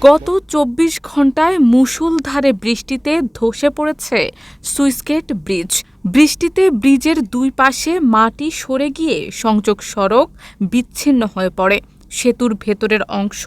গত চব্বিশ ঘন্টায় মুসুলধারে বৃষ্টিতে ধসে পড়েছে সুইসগেট ব্রিজ। বৃষ্টিতে ব্রিজের দুই পাশে মাটি সরে গিয়ে সংযোগ সড়ক বিচ্ছিন্ন হয়ে পড়ে। সেতুর ভেতরের অংশ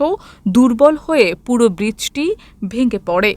দুর্বল হয়ে পুরো ব্রিজটি ভেঙে পড়ে।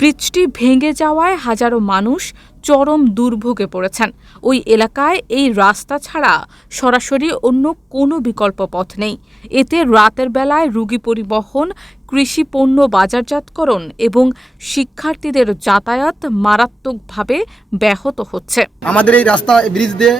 ব্রিজটি ভেঙে যাওয়ায় হাজারো মানুষ চরম দুর্ভোগে পড়েছেন। ওই এলাকায় এই রাস্তা ছাড়া সরাসরি অন্য কোনো বিকল্প পথ নেই। এতে রাতের বেলায় রুগী পরিবহন, কৃষি পণ্য বাজারজাতকরণ এবং শিক্ষার্থীদের যাতায়াত মারাত্মকভাবে ব্যাহত হচ্ছে। আমাদের এই রাস্তা ব্রিজ দিয়ে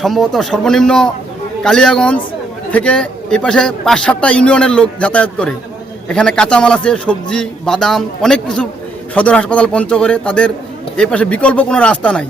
সম্ভবত সর্বনিম্ন কালিয়াগঞ্জ থেকে এই পাশে পাঁচ সাতটা ইউনিয়নের লোক যাতায়াত করে। এখানে কাঁচামাল আছে, সবজি, বাদাম, অনেক কিছু সদর হাসপাতাল পঞ্চগড়ে তাদের এই পাশে বিকল্প কোনো রাস্তা নাই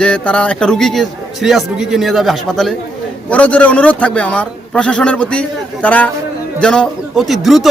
যে তারা একটা রুগীকে সিরিয়াস রুগীকে নিয়ে যাবে হাসপাতালে। করজোরে অনুরোধ থাকবে আমার প্রশাসনের প্রতি তারা যেন অতি দ্রুত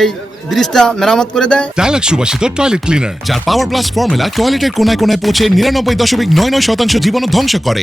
এই ব্রিজটা মেরামত করে দেয়। ডায়ালগ সুবাসিত টয়লেট ক্লিনার যার পাওয়ার প্লাস ফর্মুলা টয়লেটের কোনায় কোনায় পৌঁছে নিরানব্বই দশমিক নয় নয় শতাংশ জীবন ধ্বংস করে.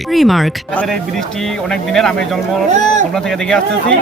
আমাদের এই বৃষ্টি অনেক দিনের আমি জন্ম থেকে দেখে আসতেছি।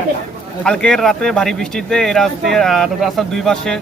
কালকের রাতে ভারী বৃষ্টিতে এই রাস্তে আহ, রাস্তার দুই পাশে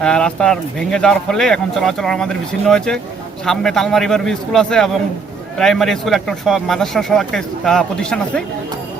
রাস্তার ভেঙে যাওয়ার ফলে এখন চলাচল আমাদের বিচ্ছিন্ন হয়েছে। সামনে তালমা রিভার স্কুল আছে এবং প্রাইমারি স্কুল একটা সহ- মাদ্রাসা সহ একটা প্রতিষ্ঠান আছে।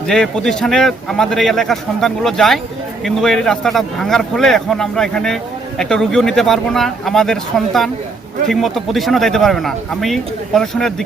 যে প্রতিষ্ঠানে আমাদের এই এলাকার সন্তানগুলো যায়, কিন্তু এই রাস্তাটা ভাঙার ফলে এখন আমরা এখানে একটা রুগীও নিতে পারব না, আমাদের সন্তান ঠিকমতো প্রতিষ্ঠানও যাইতে পারবে না। আমি প্রশাসনের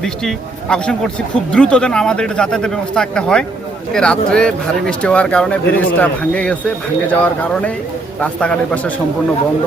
দৃষ্টি আকর্ষণ করছি, খুব দ্রুত যেন আমাদের এটা যাতায়াতের ব্যবস্থা একটা হয়। আজকে রাত্রে ভারী বৃষ্টি হওয়ার কারণে ব্রিজটা ভাঙে গেছে ভাঙে যাওয়ার কারণে রাস্তাঘাটের পাশে সম্পূর্ণ বন্ধ।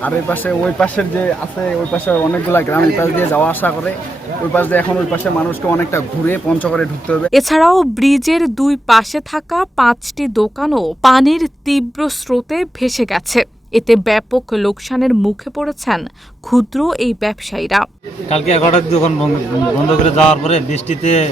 আর ওই পাশে ওই পাশের যে আছে ওই পাশে অনেকগুলা গ্রামের পাশ দিয়ে যাওয়া আসা করে ওই পাশ দিয়ে এখন ওই পাশে মানুষকে অনেকটা ঘুরে পঞ্চগড়ে ঢুকতে হবে। এছাড়াও ব্রিজের দুই পাশে থাকা পাঁচটি দোকানও পানির তীব্র স্রোতে ভেসে গেছে। এতে ব্যাপক লোকসানের মুখে পড়েছেন ক্ষুদ্র এই ব্যবসায়ীরা। কালকে এগারোটার দোকান বন্ধ- বন্ধ করে যাওয়ার পরে বৃষ্টিতে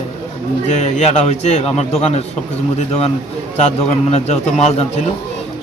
যে ইয়াটা হয়েছে আমার দোকানের সব কিছু মুদির দোকান চার দোকান মানে যত মাল দাম ছিল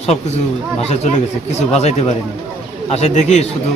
সব কিছু ভাসে চলে গেছে কিছু বাঁচাইতে পারিনি। আসে দেখি শুধু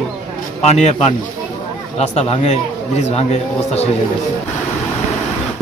পানি আর পানি রাস্তা ভাঙে ব্রিজ ভাঙে অবস্থা শেষ হয়ে গেছে।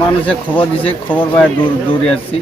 মানুষে খবর দিছে খবর পায় দৌড় দৌড়ে আসছি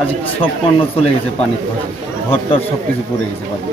আজ সব পণ্য চলে গেছে পানি ঘরটার সব কিছু পড়ে গেছে পানি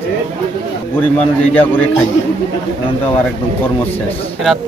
গরিব মানুষ এইটা করে খাই এখন তো আবার একদম কর্ম শেষ রাত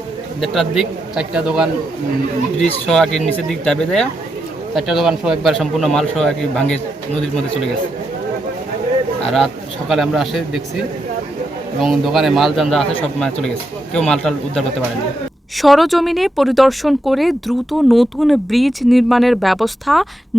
দেড়টার দিক, চারটা দোকান ব্রিজ সহ আর কি নিচের দিক দাবে দেয়া। চারটা দোকান সহ একবার সম্পূর্ণ মাল সহ আর কি ভাঙে নদীর মধ্যে চলে গেছে। আর রাত সকালে আমরা আসে, দেখছি, এবং দোকানে মাল যান যা আছে সব চলে গেছে। কেউ মালটাল উদ্ধার করতে পারেনি। সরজমিনে পরিদর্শন করে দ্রুত নতুন ব্রিজ নির্মাণের ব্যবস্থা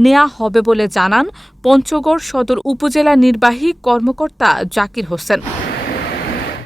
নেওয়া হবে বলে জানান পঞ্চগড় সদর উপজেলা নির্বাহী কর্মকর্তা জাকির হোসেন।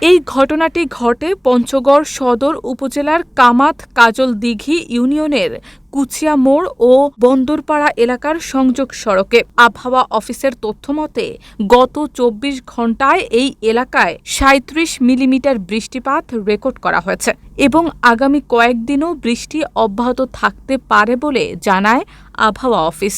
এই ঘটনাটি ঘটে পঞ্চগড় সদর উপজেলার কামাত কাজল দিঘি ইউনিয়নের কুচিয়া মোড় ও বন্দরপাড়া এলাকার সংযোগ সড়কে। আবহাওয়া অফিসের তথ্যমতে, গত চব্বিশ ঘন্টায় এই এলাকায় সাঁত্রিশ মিলিমিটার বৃষ্টিপাত রেকর্ড করা হয়েছে এবং আগামী কয়েকদিনও বৃষ্টি অব্যাহত থাকতে পারে বলে জানায় আবহাওয়া অফিস।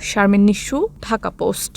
শারমিন নিশু, ঢাকা পোস্ট।